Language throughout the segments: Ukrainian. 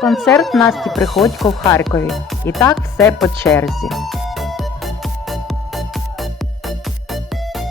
Концерт Насті Приходько в Харкові. І так все по черзі.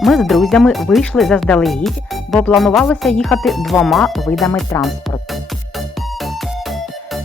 Ми з друзями вийшли заздалегідь, бо планувалося їхати двома видами транспорту.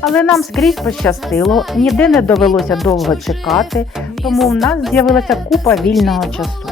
Але нам скрізь пощастило, ніде не довелося довго чекати, тому в нас з'явилася купа вільного часу,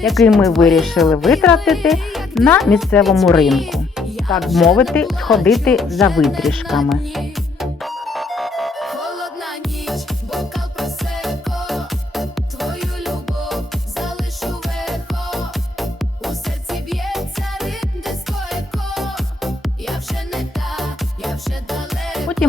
який ми вирішили витратити на місцевому ринку, так мовити, сходити за витрішками.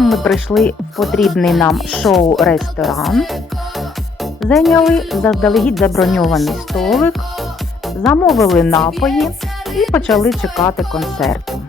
Ми прийшли в потрібний нам шоу-ресторан, зайняли заздалегідь заброньований столик, замовили напої і почали чекати концерту.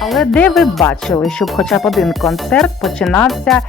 Але де ви бачили, щоб хоча б один концерт починався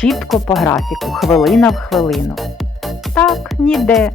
чітко по графіку, хвилина в хвилину? Так, ніде.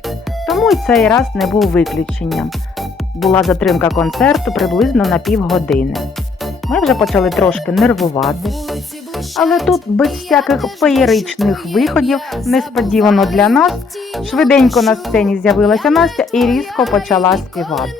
Тому й цей раз не був виключенням. Була затримка концерту приблизно на півгодини. Ми вже почали трошки нервувати, але тут без всяких феєричних виходів, несподівано для нас, швиденько на сцені з'явилася Настя і різко почала співати.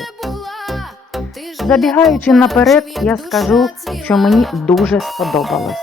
Забігаючи наперед, я скажу, що мені дуже сподобалось.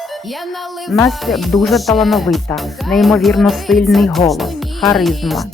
Настя дуже талановита, неймовірно сильний голос, харизма.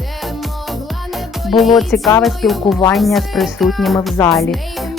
Було цікаве спілкування з присутніми в залі.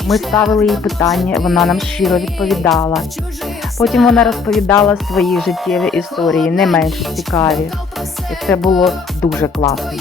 Ми ставили їй питання, вона нам щиро відповідала. Потім вона розповідала свої життєві історії, не менш цікаві. І це було дуже класно.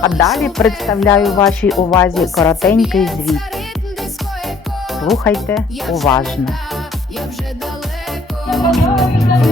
А далі представляю вашій увазі коротенький звіт. Слухайте уважно. Я вже далеко.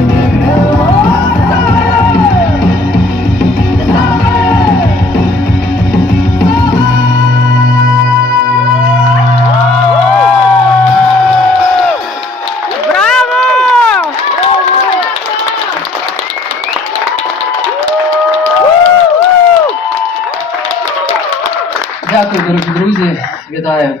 Дякую, дорогі друзі. Вітаю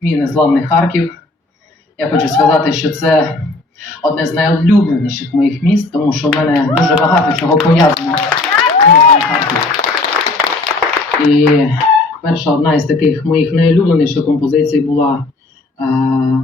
мій незламний Харків. Я хочу сказати, що це одне з найулюбленіших моїх міст, тому що в мене дуже багато чого пов'язано з Харків. І перша одна із таких моїх найулюбленіших композицій була е,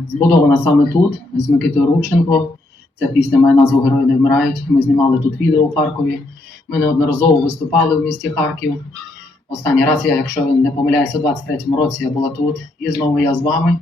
збудована саме тут, з Микитою Рубченко. Ця пісня має назву Герої не вмирають. Ми знімали тут відео у Харкові. Ми неодноразово виступали в місті Харків. Останній раз я, якщо не помиляюся, у 23-му році я була тут, і знову я з вами.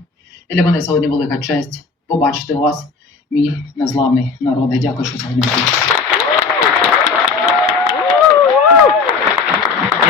І для мене сьогодні велика честь побачити вас, мій незламний народи. Дякую, що сьогодні тут.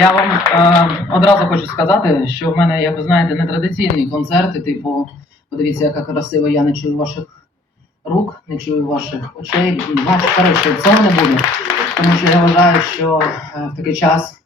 Я вам е, одразу хочу сказати, що в мене, як ви знаєте, нетрадиційні концерти, типу, подивіться, яка красива, я не чую ваших рук, не чую ваших очей. Коротше, цього не буде. Тому що я вважаю, що е, в такий час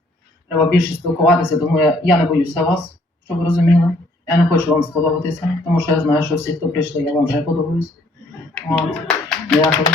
треба більше спілкуватися, тому я, я не боюся вас, щоб ви розуміли. Я не хочу вам сподобатися, тому що я знаю, що всі, хто прийшли, я вам вже подобаюсь. От. Дякую.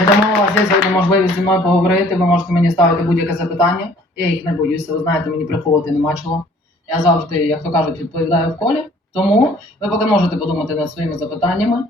Я вас є сьогодні можливість зі мною поговорити. Ви можете мені ставити будь-яке запитання. Я їх не боюся. Ви знаєте, мені приховувати нема чого. Я завжди, як то кажуть, відповідаю в колі. Тому ви поки можете подумати над своїми запитаннями.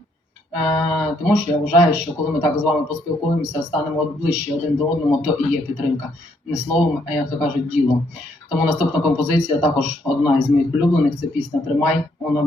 Е, тому що я вважаю, що коли ми так з вами поспілкуємося, станемо ближче один до одному, то і є підтримка. Не словом, а як то кажуть, ділом. Тому наступна композиція також одна із моїх улюблених. Це пісня Тримай. Вона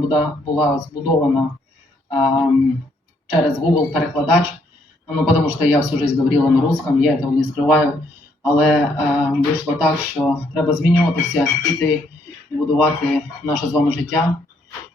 була, збудована ем, через Google перекладач. Ну, потому что я всю жизнь говорила на русском, я этого не скрываю. Але е, вийшло так, що треба змінюватися, іти будувати наше з вами життя.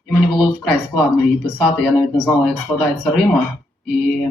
І мені було вкрай складно її писати. Я навіть не знала, як складається Рима. І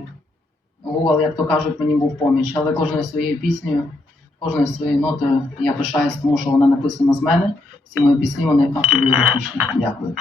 Google, як то кажуть, мені був поміч. Але кожною своєю піснею, кожною своєю нотою я пишаюсь, тому що вона написана з мене. Всі мої пісні вони автобіографічні. Дякую.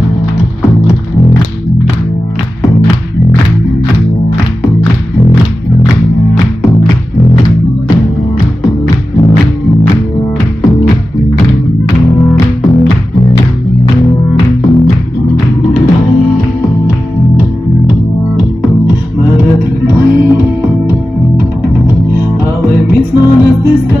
this.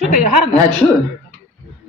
Ви? Чути гарно? Я чую.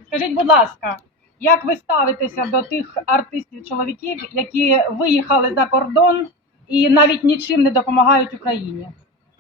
Скажіть, будь ласка, як ви ставитеся до тих артистів-чоловіків, які виїхали за кордон і навіть нічим не допомагають Україні?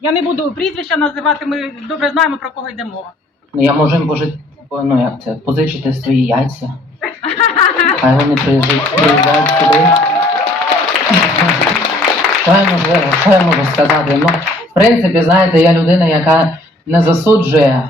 Я не буду прізвища називати, ми добре знаємо про кого йде мова. Ну я можу їм пожити, ну як це, позичити свої яйця. Хай вони приїжджають, приїжджають сюди. Що я можу, що я можу сказати? Ну, в принципі, знаєте, я людина, яка не засуджує,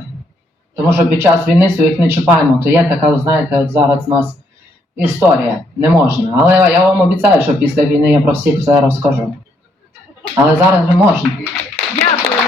тому що під час війни своїх не чіпаємо. То є така, знаєте, от зараз у нас історія. Не можна. Але я вам обіцяю, що після війни я про всіх все розкажу. Але зараз не можна. Дякую.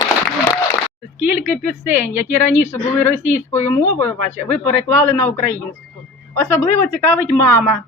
Скільки пісень, які раніше були російською мовою, бачите, ви переклали на українську? Особливо цікавить мама.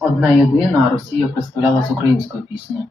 Одна єдина Росія представляла з українською піснею.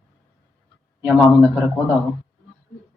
Я маму не перекладала.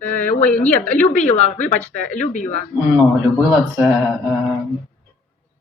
Е, ой, ні, любила, вибачте, любила. Ну, любила це е,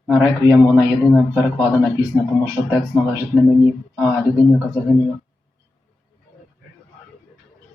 реквієм, вона єдина перекладена пісня, тому що текст належить не мені, а людині, яка загинула.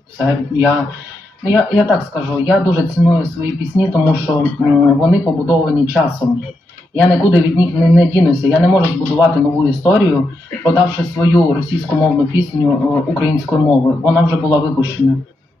Все, я, ну, я, я так скажу, я дуже ціную свої пісні, тому що м, вони побудовані часом. Я нікуди від них не, не дінуся. Я не можу збудувати нову історію, продавши свою російськомовну пісню е, українською мовою. Вона вже була випущена.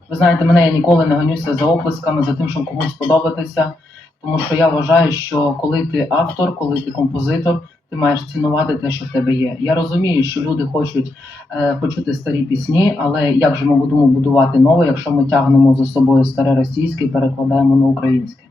Ви знаєте, мене я ніколи не гонюся за оплесками, за тим, щоб комусь сподобатися. Тому що я вважаю, що коли ти автор, коли ти композитор, ти маєш цінувати те, що в тебе є. Я розумію, що люди хочуть е, почути старі пісні, але як же ми будемо будувати нове, якщо ми тягнемо за собою старе російське і перекладаємо на українське?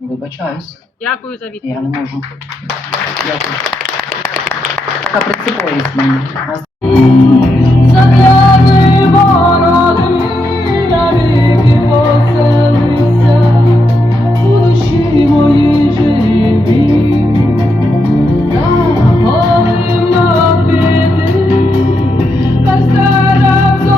Вибачаюсь, Дякую за відповідь. я не можу. Дякую. Така принциповість в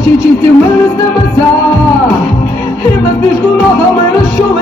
наче чисті мене з небеса, і ми ногами розчули